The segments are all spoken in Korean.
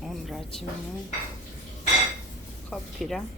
오늘 아침에는 커피랑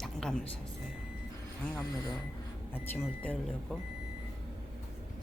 단감을 샀어요. 단감으로 아침을 때우려고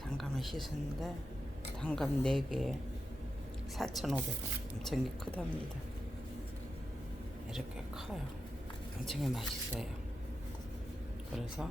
단감을 씻었는데 단감 4개에 4,500원. 엄청 크답니다. 이렇게 커요. 엄청 맛있어요. 그래서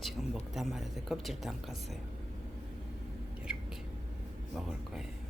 지금 먹다 말아서 껍질도 안 깠어요. 이렇게 먹을 거예요.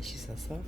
맛있어서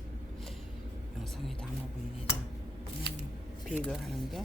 영상에 담아봅니다. 음, 비거 하는 게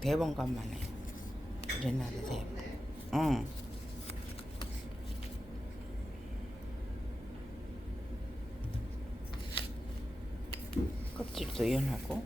대본감만 해요. 우리나라 대본. 응. 껍질도 연하고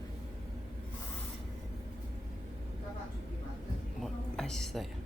뭐, 맛있어요.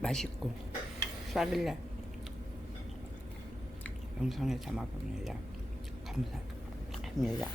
맛있고 싸길래 영상에 담아봅니다. 감사합니다.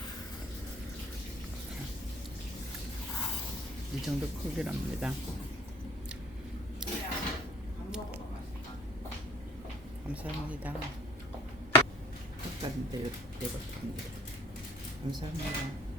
이 정도 크기랍니다. 감사합니다. 팝니다. 감사합니다.